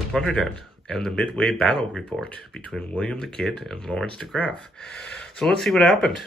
Aberdeen and the Midway Battle Report between William the Kid and Lawrence de Graaf. So let's see what happened.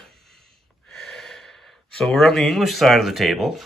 So we're on the English side of the table,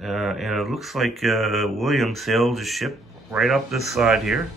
uh, and it looks like uh, William sailed his ship right up this side here,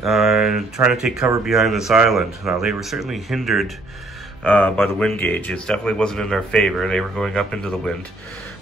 uh, trying to take cover behind this island. Now they were certainly hindered uh, by the wind gauge. It definitely wasn't in their favor. They were going up into the wind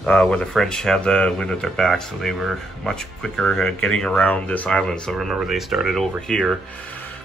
uh, where the French had the wind at their back, so they were much quicker at getting around this island. So remember, they started over here.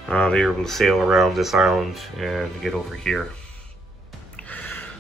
Uh, they were able to sail around this island and get over here.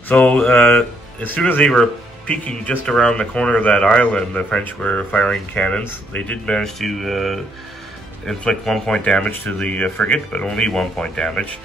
So uh, as soon as they were peeking just around the corner of that island, the French were firing cannons. They did manage to uh, inflict one point damage to the uh, frigate, but only one point damage.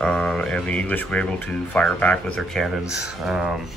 Uh, and the English were able to fire back with their cannons. Um,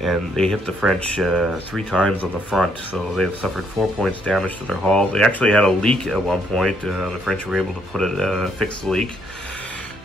and they hit the French uh, three times on the front, so they've suffered four points damage to their hull. They actually had a leak at one point. Uh, the French were able to put it, uh, fix the leak.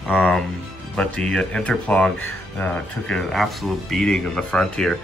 Um, but the uh, Interplogue uh, took an absolute beating in the front here,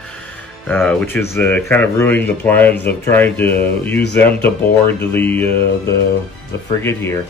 uh, which is kind of ruining the plans of trying to use them to board the the, the frigate here.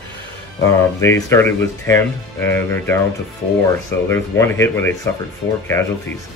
Um, they started with 10 and they're down to 4, so there's one hit where they suffered 4 casualties.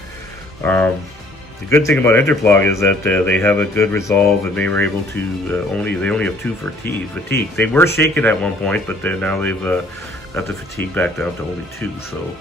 Um, the good thing about Interplogue is that uh, they have a good resolve and they were able to uh, only, they only have 2 fatigue. fatigue. They were shaken at one point, but now they've uh, got the fatigue back down to only 2, so...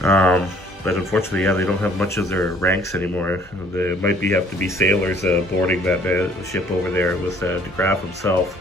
Um, but unfortunately, yeah, they don't have much of their ranks anymore. There might be have to be sailors uh, boarding that uh, ship over there with uh, de Graaf himself.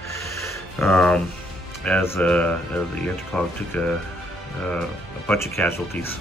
Um, as, uh, as the Interplogue took a, uh, a, bunch of casualties.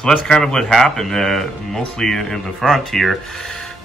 So that's kind of what happened, uh, mostly in the front here.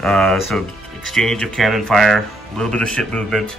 Uh, so exchange of cannon fire, a little bit of ship movement.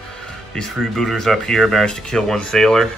These freebooters up here managed to kill one sailor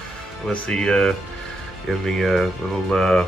with the uh, in the uh, little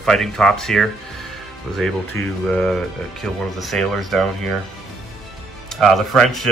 fighting tops here. Was able to kill one of the sailors down here. the French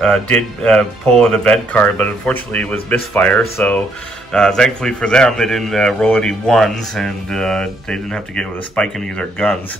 uh, did uh, pull an event card, but unfortunately it was misfire. So uh, thankfully for them, they didn't uh, roll any ones, and uh, they didn't have to get with a spike any of their guns.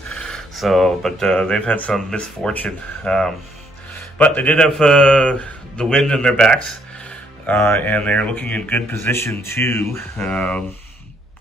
So, but uh, they've had some misfortune. Um, but they did have the wind in their backs, and they're looking in good position to um,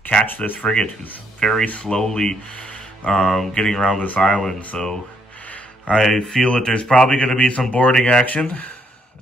catch this frigate, who's very slowly um, getting around this island. So. I feel that there's probably going to be some boarding action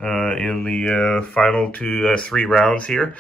uh, in the uh, final two, uh, three rounds here.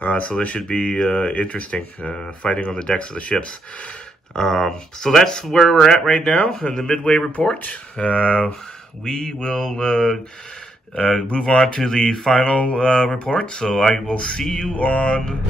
Uh, so this should be uh, interesting, uh, fighting on the decks of the ships. Um, so that's where we're at right now in the Midway Report. we will move on to the final report, so I will see you on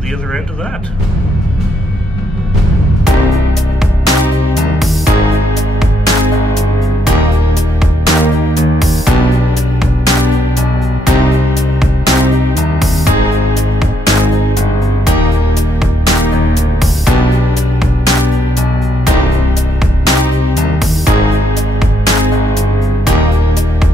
the other end of that.